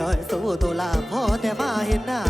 ดอยสู้ตุลาพ่อแต่มาเห็นหน้า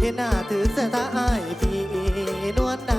เห็นหน้าถือเสตาอายพี่นวลไหน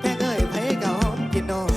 แค่เอ่ยไผกัะหองกินน้อง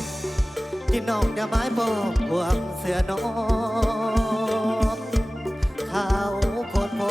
กินน้องจะไม้ปอกห่วงเสือน้องข้าวโพดพล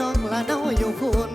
น้องละเนาอยู่คุณ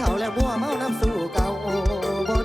เฒ่าแล้วบัวเมาน้ำสู่เก่าบ่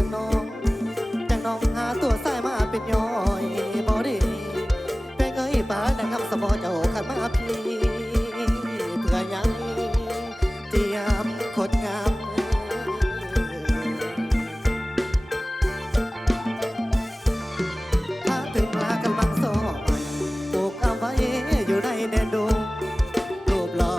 จังน้อง จังน้องหาตัวสายมาเป็นย้อยบอดีแต่ก็อ้ยป้าดังคำสมอเจ้าขันมาพี่เพื่อยังเตรียมคนงาน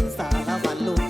นสารวันลุง